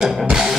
try,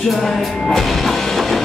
Drive.